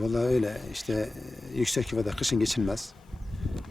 Vallahi öyle işte e, yüksek yuvada kışın geçilmez.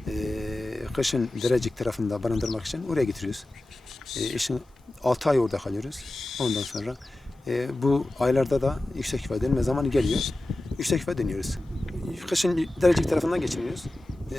Ee, kışın Derecik tarafında barındırmak için oraya getiriyoruz. Ee, işin 6 ay orada kalıyoruz. Ondan sonra e, bu aylarda da yüksek yuva dönme zamanı geliyor. Yüksek yuva dönüyoruz. Kışın Derecik tarafından geçiniyoruz. Ee,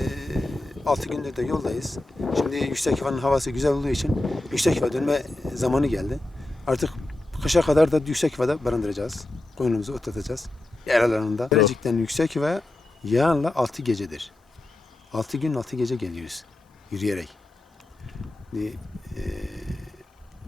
6 gündür de yoldayız. Şimdi yüksek yuvanın havası güzel olduğu için yüksek yuva dönme zamanı geldi. Artık kışa kadar da yüksek yuvada barındıracağız. Koyunumuzu otlatacağız. Yer alanında. Derecikten yüksek yuva yağınla 6 gecedir. 6 gün 6 gece geliyoruz yürüyerek. Eee,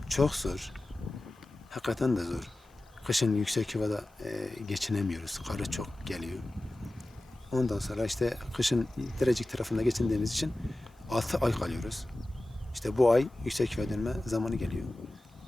çok zor. Hakikaten de zor. Kışın yüksek yuvada eee, geçinemiyoruz. Karı çok geliyor. Ondan sonra işte kışın Derecik tarafında geçindiğimiz için 6 ay kalıyoruz. İşte bu ay yüksek yuva dönme zamanı geliyor.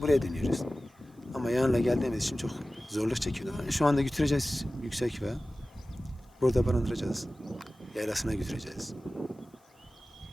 Buraya dönüyoruz. Ama yanına geldiğimiz için çok zorluk çekiyorlar. Şu anda götüreceğiz yüksek yuva. Burada barındıracağız. Yaylasına götüreceğiz.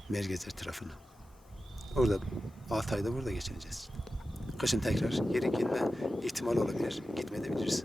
Mergezer tarafına. Orada 6 ayda burada geçineceğiz. Kışın tekrar geri gitme ihtimali olabilir. Gitmeyebiliriz.